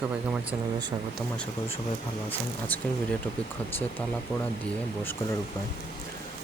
সবাইকে আমার চ্যানেলে স্বাগতম, আশা করি সবাই ভালো আছেন। আজকের ভিডিও টপিক হচ্ছে তালা পোড়া দিয়ে বস করার উপায়।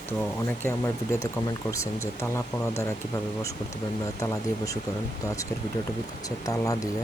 তো অনেকে আমার ভিডিওতে কমেন্ট করছেন যে তালা পোড়া দ্বারা কীভাবে বস করতে পারেন বা তালা দিয়ে বসে করেন। তো আজকের ভিডিও টপিক হচ্ছে তালা দিয়ে,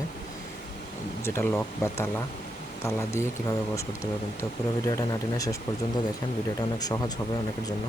যেটা লক বা তালা তালা দিয়ে কীভাবে বস করতে পারবেন। তো পুরো ভিডিওটা নাটিনা শেষ পর্যন্ত দেখেন। ভিডিওটা অনেক সহজ হবে অনেকের জন্য।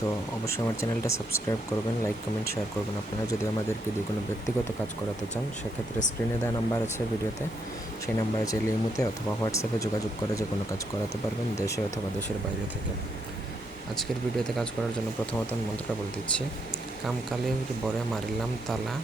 তো অবশ্যই আমার চ্যানেলটা সাবস্ক্রাইব করবেন, লাইক, কমেন্ট শেয়ার করবেন আপনারা। যদি আমাদেরকে দিয়ে কোনো ব্যক্তিগত কাজ করাতে চান, সেক্ষেত্রে স্ক্রিনে দেওয়া নাম্বার আছে ভিডিওতে সেই নাম্বারে চাইলে ইমুতে অথবা হোয়াটসঅ্যাপে যোগাযোগ করে যে কোনো কাজ করাতে পারবেন দেশে অথবা দেশের বাইরে থেকে। আজকের ভিডিওতে কাজ করার জন্য প্রথমত আমি মন্ত্রটা বলে দিচ্ছি। কামকালে বরে মারিলাম তালা,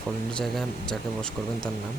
ফলের জায়গায় যাকে বস করবেন তার নাম।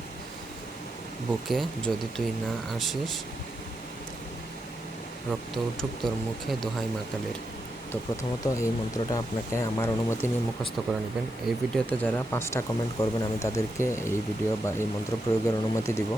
বুকে যদি তুই না আসিস, রক্ত উঠুক তোর মুখে দোহাই মাকালের। তো প্রথমত এই মন্ত্রটা আপনাকে আমার অনুমতি নিয়ে মুখস্থ করে নেবেন। এই ভিডিওতে যারা পাঁচটা কমেন্ট করবেন, আমি তাদেরকে এই ভিডিও বা এই মন্ত্র প্রয়োগের অনুমতি দিব।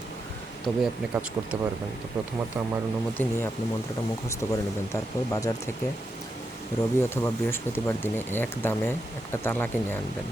তবে আপনি কাজ করতে পারবেন। তো প্রথমত আমার অনুমতি নিয়ে আপনি মন্ত্রটা মুখস্থ করে নেবেন। তারপর বাজার থেকে রবি অথবা বৃহস্পতিবার দিনে এক দামে একটা তালা কিনে আনবেন।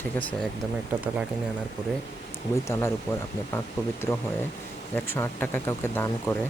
ঠিক আছে? এক দামে একটা তালা কিনে আনার পরে ওই তালার উপর আপনি পাক পবিত্র হয়ে একশো আট টাকা কাউকে দান করে,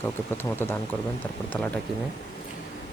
কাউকে প্রথমত দান করবেন, তারপর তালাটা কিনে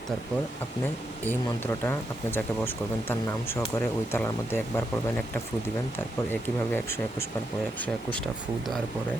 তারপর আপনি এই মন্ত্রটা, আপনি যাকে বস করবেন তার নাম সহকারে ওই তালার মধ্যে একবার পড়বেন, একটা ফু দিবেন। তারপর একইভাবে একশো একুশ বার পরে একশো একুশটা ফু দেওয়ার পরে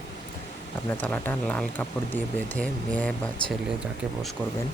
আপনি তালাটা লাল কাপড় দিয়ে বেঁধে মেয়ে বা ছেলে যাকে বস করবেন,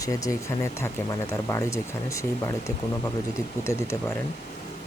সে যেখানে থাকে মানে তার বাড়ি যেখানে, সেই বাড়িতে কোনোভাবে যদি পুঁতে দিতে পারেন,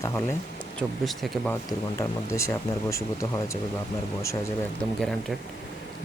তাহলে চব্বিশ থেকে বাহাত্তর ঘণ্টার মধ্যে সে আপনার বশীভূত হয়ে যাবে বা আপনার বস হয়ে যাবে একদম গ্যারান্টেড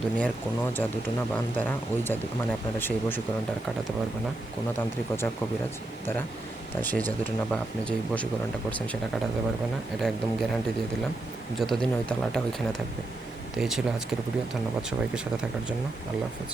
দুনিয়ার কোনো জাদুটোনা বান দ্বারা ওই জাদু মানে আপনারা সেই বশীকরণটা আর কাটাতে পারবে না। কোনো তান্ত্রিক অজাক কবিরাজ দ্বারা তার সেই জাদুটোনা বা আপনি যেই বশীকরণটা করছেন সেটা কাটাতে পারবে না। এটা একদম গ্যারান্টি দিয়ে দিলাম। যতদিন ওই তালাটা ওইখানে থাকবে। তো এই ছিল আজকের ভিডিও ধন্যবাদ সবাইকে সাথে থাকার জন্য। আল্লাহ হাফেজ।